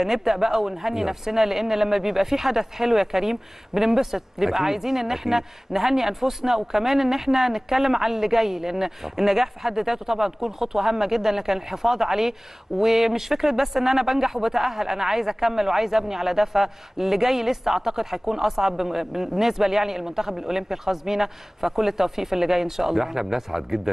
ونبدا بقى ونهني يلا. نفسنا لأن لما بيبقى في حدث حلو يا كريم بننبسط نبقى عايزين إن إحنا أكيد. نهني أنفسنا وكمان إن إحنا نتكلم عن اللي جاي لأن طبعا. النجاح في حد ذاته طبعا تكون خطوة هامة جدا لكن الحفاظ عليه ومش فكرة بس إن أنا بنجح وبتأهل أنا عايز أكمل وعايز أبني على ده فاللي جاي لسه أعتقد هيكون أصعب بالنسبة يعني المنتخب الأولمبي الخاص بينا فكل التوفيق في اللي جاي إن شاء الله إحنا بنسعد جدا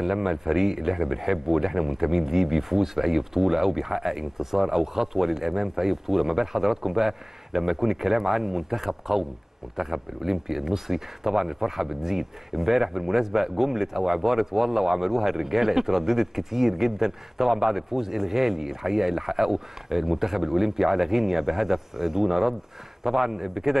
لما الفريق اللي إحنا بنحبه واللي إحنا منتمين ليه بيفوز في أي بطولة أو بيحقق انتصار أو خطوة للأمام في أي بطوله ما بال حضراتكم بقى لما يكون الكلام عن منتخب قومي. منتخب الأولمبي المصري. طبعا الفرحة بتزيد. امبارح بالمناسبة جملة أو عبارة والله وعملوها الرجالة اترددت كتير جدا. طبعا بعد الفوز الغالي الحقيقة اللي حققه المنتخب الأولمبي على غينيا بهدف دون رد. طبعا بكده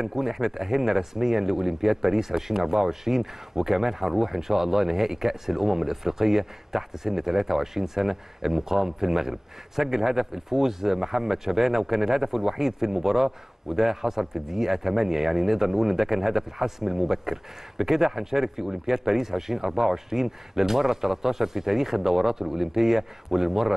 نكون إحنا تأهلنا رسميا لأولمبياد باريس 2024 وكمان هنروح إن شاء الله نهائي كأس الأمم الإفريقية تحت سن 23 سنة المقام في المغرب. سجل هدف الفوز محمد شبانة وكان الهدف الوحيد في المباراة وده حصل في الدقيقة 8 يعني نقدر نقول إن ده كان هدف الحسم المبكر. بكده هنشارك في أولمبياد باريس 2024 للمرة ال 13 في تاريخ الدورات الأولمبية وللمرة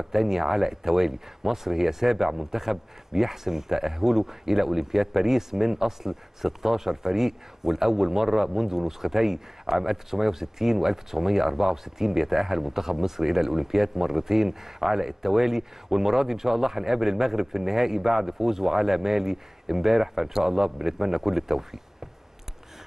الثانية على التوالي. مصر هي سابع منتخب بيحسم تأهله إلى أولمبياد باريس من أصل 16 فريق والأول مرة منذ نسختي عام 1960 و1964 بيتأهل منتخب مصر إلى الأولمبياد مرتين على التوالي. والمرة دي إن شاء الله هنقابل المغرب في النهائي بعد فوزه على مالي امبارح. فإن شاء الله بنتمنى كل التوفيق.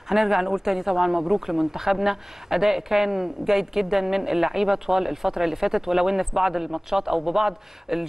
هنرجع نقول تاني طبعا مبروك لمنتخبنا. أداء كان جيد جدا من اللعيبة طوال الفترة اللي فاتت ولو إن في بعض الماتشات أو ببعض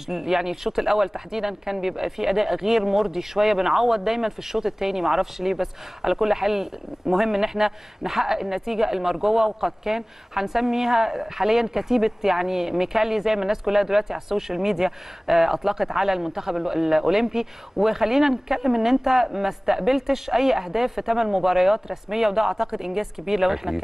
يعني الشوط الأول تحديدا كان بيبقى فيه أداء غير مرضي شوية. بنعوض دايما في الشوط الثاني معرفش ليه بس على كل حال مهم إن إحنا نحقق النتيجة المرجوة. وقد كان هنسميها حاليا كتيبة يعني ميكالي زي ما الناس كلها دلوقتي على ال social media آه، أطلقت على المنتخب ال- الأولمبي. وخلينا نتكلم إن أنت ما استقبلتش أي أهداف في ثمان مباريات رسمية وده أعتقد إنجاز كبير لو إحنا أكيد.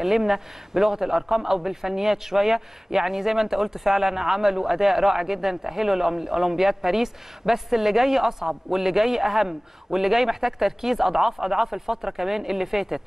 اتكلمنا بلغة الأرقام أو بالفنيات شوية. يعني زي ما أنت قلت فعلا عملوا أداء رائع جدا تاهلوا لاولمبياد باريس. بس اللي جاي أصعب واللي جاي أهم واللي جاي محتاج تركيز أضعاف أضعاف الفترة كمان اللي فاتت.